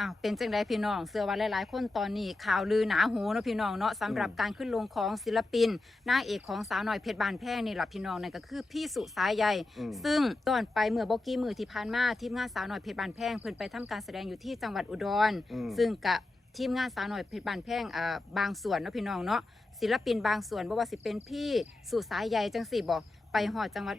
อ้าวเป็นจังไดพี่น้องเสื้อว่าหลายๆ คนตอนนี้ข่าวลือหนาหูเนาะพี่น้องเนาะสำหรับอืมการขึ้นลงของศิลปินนางเอกของสาวน้อยเพชรบานแพงนี่ล่ะพี่น้องนั่นก็คือพี่สุสายใยอืม ซึ่งตอนไปเมื่อบอกกี้มือที่ผ่านมาทีมงานสาวน้อยเพชรบานแพงเพิ่นไปทำการแสดงอยู่ที่จังหวัดอุดร อืม ซึ่งกับทีมงานสาวน้อยเพชรบานแพงอ่าบางส่วนเนาะพี่น้องเนาะศิลปินบางส่วนบ่ว่าสิเป็นพี่สุสายใยจังสี่บอกไปหอดจังหวัด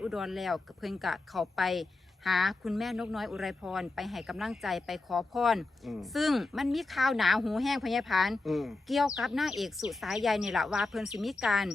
อุดรแล้วก็เพิ่นกะเข้าไป หาคุณแม่นกน้อยอุไรพรไปให้กำลังใจไปขอพร อืมซึ่งมันมีข่าวหนาหูแห้งพญาพาน อืม เกี่ยวกับนางเอกสุสายใยนี่แหละว่าเพิ่นสิมีการ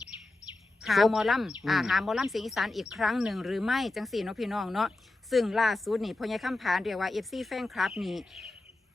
หาศพหมอลำอ่าอืม หาหมอลำเสียงอีสานอีกครั้งหนึ่งหรือไม่จังสี่เนาะพี่น้องเนาะซึ่งล่าสุดนี่พญาคำผานเรียกว่าเอฟซีแฟนคลับนี่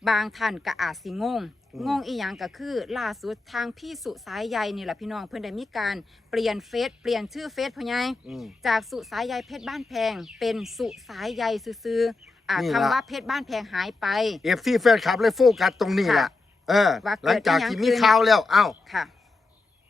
บางท่านก็อาจสิงง งงอีหยังก็คือล่าสุดทางพี่สุสายใยนี่แหละพี่น้องเพิ่นได้มีการเปลี่ยนเฟซเปลี่ยนชื่อเฟซพ่อใหญ่อืม จากสุสายใยเพชรบ้านแพง เป็นสุสายใยซื่อๆอ่านี่คำล่ะว่าเพชรบ้านแพงหายไป เอฟซีแฟนคลับเลยโฟกัสตรงนี้ค่ะล่ะเออ ว่าเกิดหลังจากอิหยังที่มีขึ้น ข่าวแล้วเอ้าค่ะ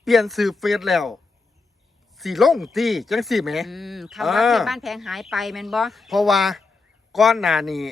เปลี่ยนสื่อเฟซแล้วสีลงตีจังสี่ไหม อืมคำว่าเออ เพชรบ้านแพงหายไปแม่นบ่เพราะว่าก้อนหนานี้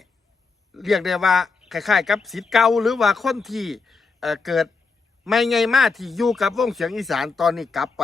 เรียกได้ว่า คล้ายๆกับสิทธิ์เก่าหรือว่าคนที่เอ่อเกิดไม่ไงมาที่อยู่กับวงเสียงอีสานตอนนี้กลับไป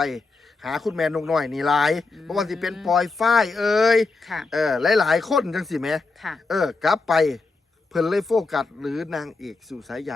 หาคุณแม่นกน้อยนี่หลายเพราะว่าสิเป็นปอยฝ้ายเอ้ยค่ะ เออหลายๆคนจังสิแหมค่ะ เออกลับไปเพิ่นเลยโฟกัสหรือนางเอกสู่สายใย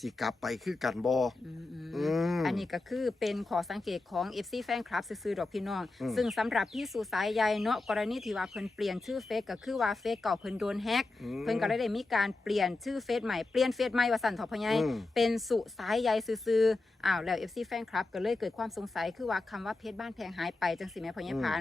สิกลับไปคือกันบออืมอืมอืม อันนี้ก็คือเป็นขอสังเกตของ FC แฟนคลับซื้อๆดอกพี่น้อง อืม ซึ่งสำหรับพี่สุสายใยเนาะกรณีที่ว่าเพิ่นเปลี่ยนชื่อเฟซก็คือว่าเฟซเก่าเพิ่นโดนแฮ็ก อืม เพิ่นก็เลยได้มีการเปลี่ยนชื่อเฟซใหม่ เปลี่ยนเฟซใหม่ว่าสั่นทอพะไยอืม เป็นสุสายใยซื่อๆอ้าวแล้ว FC แฟนคลับก็เลยเกิดความสงสัยคือว่าคำว่าเพชรบ้านแพงหายไปจังสิแม่พะยายพาน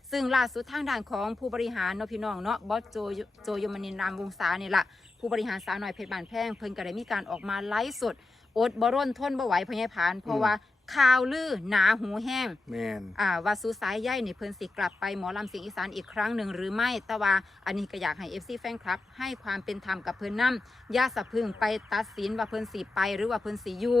ซึ่งล่าสุดทางด้านของผู้บริหารเนาะพี่น้องเนาะบอสโจโจยมนินทร์รามวงศานี่ล่ะผู้บริหารสาวน้อยเพชรบ้านแพงเพิ่นก็ได้มีการออกมาไลฟ์สดอดบ่ร่นทนบ่ไหวพะยายพาน เพราะว่าข่าวลือหนาหูแห้งแมนอ่าว่าสุสายใยนี่เพิ่นสิกลับไปหมอลำเสียงอีสานอีกครั้งหนึ่งหรือไม่แต่ว่าอันนี้ก็อยากให้ FC แฟนคลับ ให้ความเป็นธรรมกับเพิ่นนำอย่าสะพึงไปตัดสินว่าเพิ่นสิไปหรือว่าเพิ่นสิอยู่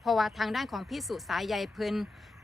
เพราะว่าทางด้านของพี่สุสายใยเพิ่น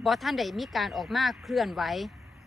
บ่ท่านได้มีการออกมาเคลื่อนไหว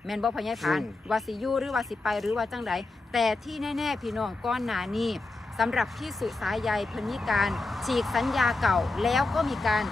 แม่นบ่พะยายพานอืม ว่าสิอยู่หรือว่าสิไปหรือว่าจังใดแต่ที่แน่ๆพี่น้องก้อนหนานี้สำหรับพี่สุสายใยเพิ่นมีการฉีกสัญญาเก่าแล้วก็มีการ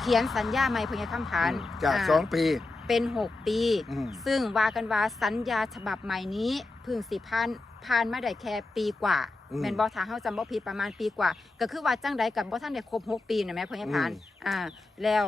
เขียนสัญญาใหม่พะยายคำผานจากาสองปี เป็น 6 ปี อืม ซึ่งว่ากันว่าสัญญาฉบับใหม่นี้เพึ่งสิผ่านผ่านมาได้แค่ปีกว่าอืม แม่นบ่ถ้าเฮาจำบ่ผิดประมาณปีกว่า ก็คือว่าจังใดกับบ่ทันได้ครบ6ปีนะแม่พ่อใหญ่พานอืมอ่าแล้ว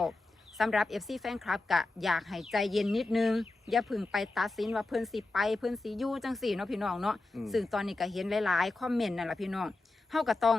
สำหรับ FC แฟนคลับก็อยากให้ใจเย็นนิดนึง อย่าเพึ่งไปตัดสินว่าเพิ่นสิไปเพิ่นสิอยู่จังสี่เนาะพี่น้องเนาะอืม ซึ่งตอนนี้ก็เห็นหลายๆคอมเมนต์นั่นแหละพี่น้องเฮาก็ต้อง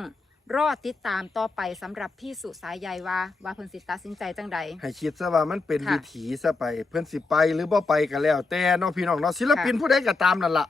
รอติดตามต่อไปสำหรับพี่สุสายใยว่าว่าเพิ่นสิตัดสินใจจังใด ให้คิดซะว่ามันเป็นค่ะวิถีซะไป เพิ่นสิไปหรือบ่ไปก็แล้ว แต่เน้องพี่น้องเนาะศิลปินค่ะผู้ใดก็ตามนั่นล่ะ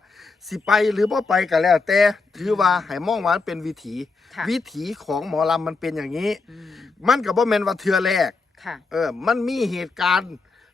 สิไปหรือบ่ไปก็แล้ว แต่ถือว่าให้มองว่ามันเป็นวิถี ค่ะ วิถีของหมอลำมันเป็นอย่างนี้ อืม มันก็บ่แม่นว่าเทื่อแรก ค่ะ เออ มันมีเหตุการณ์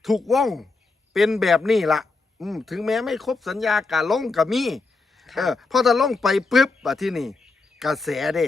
ถูกว่องเป็นแบบนี้ละอืมถึงแม้ไม่ครบสัญญาการลงก็มีค่ะเออพอถ้าลงไปปุ๊บอะที่นี่ กระแสเด้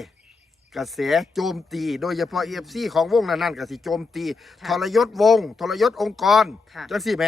กระแสโจมตี โดยเฉพาะเอฟซีของวงนั้นๆก็สิโจมตีค่ะทรยศวง ทรยศองค์กรค่ะจังสิแหม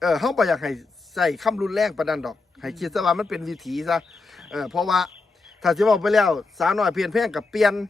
เออเฮาบ่อยากให้ใส่คำรุนแรงปานนั้นดอก ให้คิดซะว่ามันเป็นวิถีซะเออเพราะว่าถ้าสิบอกไปแล้วสาวน้อยเพียนแพงกับเปลี่ยนเอ่อ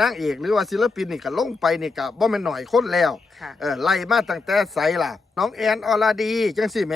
นางเอกหรือว่าศิลปินนี่ก็ลงไปนี่ก็บ่แม่นหน่อยคนแล้วค่ะเออไล่มาตั้งแต่ใสล่ะ น้องแอนอรดีจังสิแหม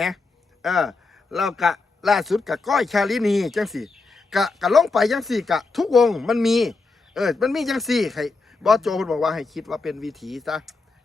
เออแล้วก็ล่าสุดกับก้อยชาลินีจังสิกะกะลงไปจังสิกะทุกวงมันมี เออ มันมีจังสิใครบอสโจคุณบอกว่าให้คิดว่าเป็นวิถีซะ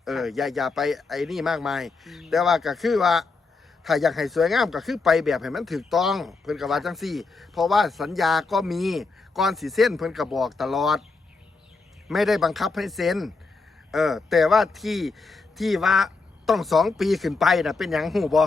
เอออย่าอย่าไปไอ้นี่มากมาย แต่ว่าก็คือว่าถ้าอยากให้สวยงามก็คือไปแบบให้มันถูกต้องเพิ่นก็ว่าจังซี่ เพราะว่าสัญญาก็มีก่อนสิเส้นเพิ่นก็บอกตลอด ไม่ได้บังคับให้เซ็นเออแต่ว่าที่ที่ว่าต้องสองปีขึ้นไปนะเป็นอย่างหูบอ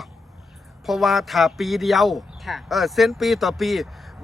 เพราะว่าถ้าปีเดียวค่ะ เออเซ็นปีต่อปี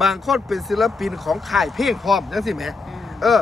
บางคนเป็นศิลปินของค่ายเพลงพร้อมจังสิแหมอืม เออ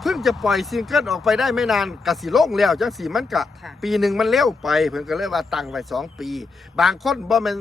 เพิ่งจะปล่อยซิงเกิลออกไปได้ไม่นานกะสิโล่งแล้วจังสีมันกะ ค่ะ ปีหนึ่งมันเร็วไป เพิ่นก็เลยว่าตั้งไว้สองปี บางคนบ่แม่น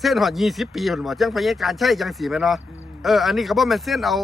เส้นหอดยี่สิบปีเพิ่นบอกจังพยาการใช่จังสีแม่นเนาะ อืม เออ อันนี้ก็บ่แม่นเส้นเอา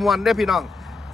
มวนได้อพี่น้อง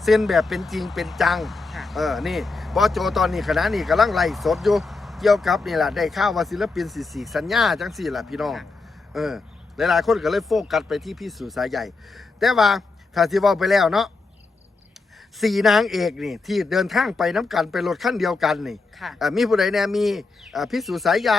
เส้นแบบเป็นจริงเป็นจัง ค่ะ เออ นี่บอสโจตอนนี้ขณะนี้กำลังไล่สดอยู่ เกี่ยวกับนี่แหละได้ข่าวว่าศิลปินสีสีสัญญาจังสี่แหละพี่น้อง ค่ะ เออ หลายๆคนก็เลยโฟกัสไปที่พี่สู่สายใหญ่ แต่ว่าถ้าที่เว่าไปแล้วเนาะสี่นางเอกนี่ ที่เดินทางไปน้ำกันไปรถขั้นเดียวกันนี่ ค่ะ อ่ามีผู้ใดแน่มีอ่าพี่สุสายใย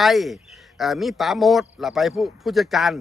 อ่ามีป๋าโมดล่ะไปผู้ผู้จัดการ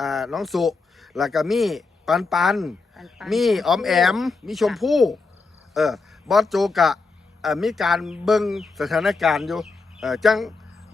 อ่าน้องสุแล้วก็มีปันปันปันๆ มีออมแอม มีชมพู่เออบอสโจกะเอ่อมีการเบิ่งสถานการณ์อยู่เออจัง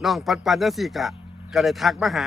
น้องปันปันจังสี่กะ ก็ได้ทักมาหา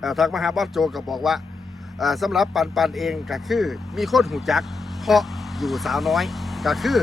เอ่อทักมาหาบอสโจก็บอกว่าเอ่อสำหรับปันปันเองก็คือ มีคนหูจัก เพราะอยู่สาวน้อยก็คือ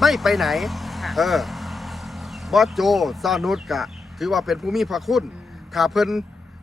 ไม่ไปไหนค่ะเออบอสโจซ่อนุชกะ ถือว่าเป็นผู้มีพระคุณอืมถ้าเพิ่น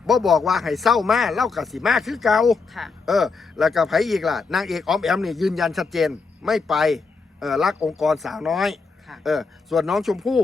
บ่บอกว่าให้เศร้ามาเล่ากะสิมาคือเก่าค่ะ เออ แล้วก็ไผอีกล่ะนางเอกออมแอมนี่ยืนยันชัดเจนไม่ไปเออรักองค์กรสาวน้อย ค่ะ เออ ส่วนน้องชมพู่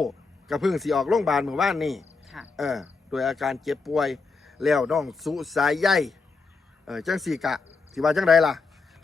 ก็เพิ่งสิออกโรงพยาบาลเมื่อวานนี่ค่ะ เออโดยอาการเจ็บป่วยแล้วน้องสุสายใยเออจังสี่กะสิว่าจังไดล่ะ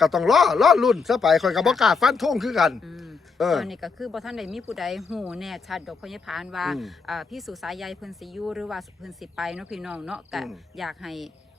ก็ต้องรอรอรุ่นซะไปคอยกับบ่กล้าฟันธงคือกัน อืม เออตอนนี้ก็คือบ่ท่านใดมีผู้ใดหูแน่ชัดดอกพญพานว่าอืมอ่าพี่สุสายใยเพิ่นสิอยู่หรือว่าเพิ่นสิไปเนาะพี่น้องเนาะก็อืม อยากให้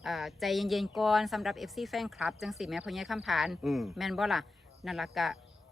อ่าใจเย็นๆก่อนสำหรับ FC แฟนคลับจังสิแม่พ่อใหญ่คำผาน อืมแม่นบ่ล่ะนั่นล่ะก็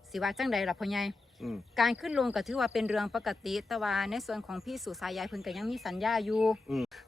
สิว่าจังใดล่ะพ่อใหญ่ อืม การขึ้นลงก็ถือว่าเป็นเรื่องปกติ แต่ว่าในส่วนของพี่สุสายใยเพิ่นก็ยังมีสัญญาอยู่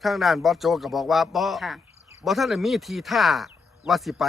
ทางด้านบอสโจก็บอกว่าบ่ค่ะบ่ท่านได้มีทีท่าว่าสิไป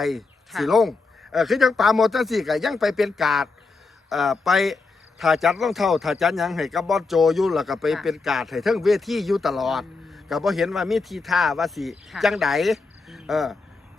ค่ะ สิลงเออคือจังปาโมดจังสี่ก็ยังไปเป็นการ์ดเอ่อไปถ้าจัดรองเท้าถ้าจัดหยังให้กับบอสโจอยู่แล้วก็ไปเป็นการ์ดให้เทั้งเวทีอยู่ตลอดมก็บ่เห็นว่ามีทีท่าว่าสิค่ะ จังไดอืมเออ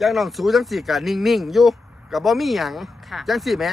จังน้องสูจังสี่ก็นิ่งๆอยู่ก็บ่มีหยัง ค่ะ จังสี่แหม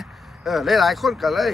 เออหลายๆคนก็เลย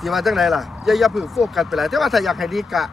สิว่าจังไดล่ะอย่าอย่าเพึ่งโฟกัสไปหลายแต่ว่าถ้าอยากให้ดีกะ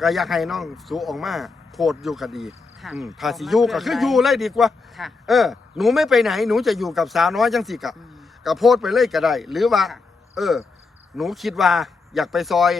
ก็อยากให้น้องสูออกมาโพดอยู่ก็ดีค่ะอืมถ้าสิอยู่ก็คืออยู่เลยดีกว่า ค่ะเออ หนูไม่ไปไหนหนูจะอยู่กับสาวน้อยจังสิกะ อืม ก็โพดไปเลยก็ได้ หรือว่าค่ะเออ หนูคิดว่าอยากไปซอย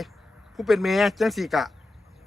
ผู้เป็นแม่จังสิกะ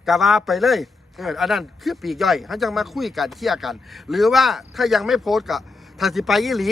กะว่าไปเลยเอออันนั้นคือปีกย่อยเขาจังมาคุยกันเคลียร์กัน หรือว่าถ้ายังไม่โพสต์กะถ้าสิไปยี่หลี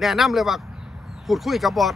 แนะนำเลยว่าพูดคุยกับบอส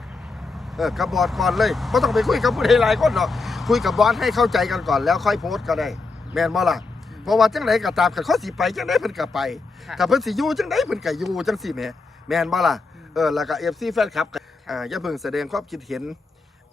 เออกับบอสก่อนเลยไม่ต้องไปคุยกับผู้ใดหลายคนหรอกคุยกับบอสให้เข้าใจกันก่อนแล้วค่อยโพสต์ก็ได้ แม่นบ่ล่ะเพราะว่าจังไหนก็ตามกันเขาสิไปจังไหนเพิ่นก็ไปค่ะถ้าเพิ่นสิอยู่จังไดเพิ่นก็อยู่จังซี่แหมแม่นบ่ล่ะ เออแล้วก็ FC แฟนคลับก็อ่าอย่าเพิ่งแสดงความคิดเห็น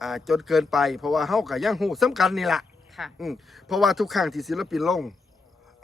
อ่าจนเกินไป เพราะว่าเฮาก็ยังฮู้สำคัญนี่ล่ะค่ะ อืมเพราะว่าทุกครั้งที่ศิลปินลง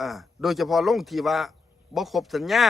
อ่าโดยเฉพาะลงที่ว่าบ่ครบสัญญา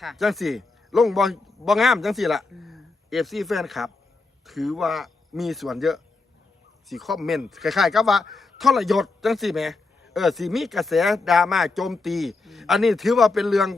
ค่ะ จังซี่ลงบ่บ่งามจังซี่ล่ะอืม FC แฟนคลับ ถือว่ามีส่วนเยอะสิคอมเมนต์คล้ายๆกับว่าทรยศจังซี่แหมเออสิมีกระแสดราม่าโจมตี อันนี้ถือว่าเป็นเรื่อง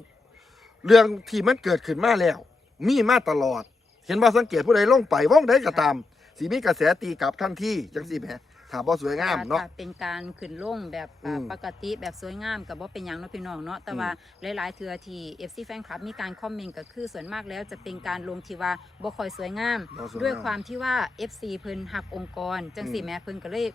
เรื่องที่มันเกิดขึ้นมาแล้ว มีมาตลอด เห็นว่าสังเกตผู้ใดลงไปว่องใดก็ตามสีมีกระแสตีกลับทันทีจังสี่แหมถามบ่สวยงามเนาะถ้เป็นการขึ้นลงแบบอืมอ่าปกติแบบสวยงามกับว่าเป็นหยังเนาะพี่น้องเนาะแต่ว่าหลาย ๆ เทือที่ FC แฟนคลับมีการคอมเมนต์ก็คือส่วนมากแล้วจะเป็นการลงที่ว่าบ่ค่อยสวยงามบ่สงด้วยความที่ว่า FC เพิ่นหักองค์กร จังสี่อืมแม่เพิ่นก็เลย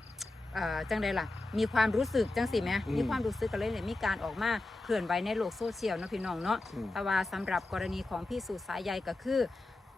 เอ่อจังใดล่ะ มีความรู้สึกจังสี่แม่อืมมีความรู้สึกก็เลยเนี่ยมีการออกมาเคลื่อนไหวในโลกโซเชียลเนาะพี่น้องเนาะอืม แต่ว่าสำหรับกรณีของพี่สุสายใยก็คือ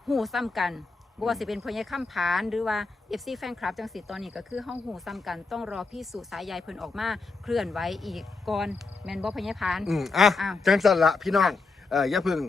หูซ้ำกันบ่ว่าสิเป็นพญาข้ามผาน หรือว่า FC แฟนคลับจังสีตอนนี้ก็คือเฮาหูซ้ำกัน ต้องรอพี่สุสายใยเพิ่นออกมาเคลื่อนไหวอีกก่อนแม่นบ่พญาผาน อืมอะอ้าว จังสันละพี่น้องเอออย่าเพึ่ง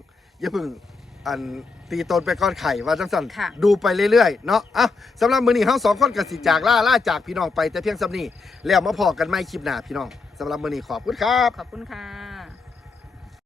อย่าเพึ่งอัน ตีตนไปก้อนไข่ว่าจังสันค่ะ ดูไปเรื่อยๆเนาะอะสำหรับมื้อนี้เฮาสองคนก็สิจากล่าล่าจากพี่น้องไปแต่เพียงสำนี้แล้วมาพอกันใหม่คลิปหน้าพี่น้องสำหรับมื้อนี้ขอบคุณครับ ขอบคุณค่ะ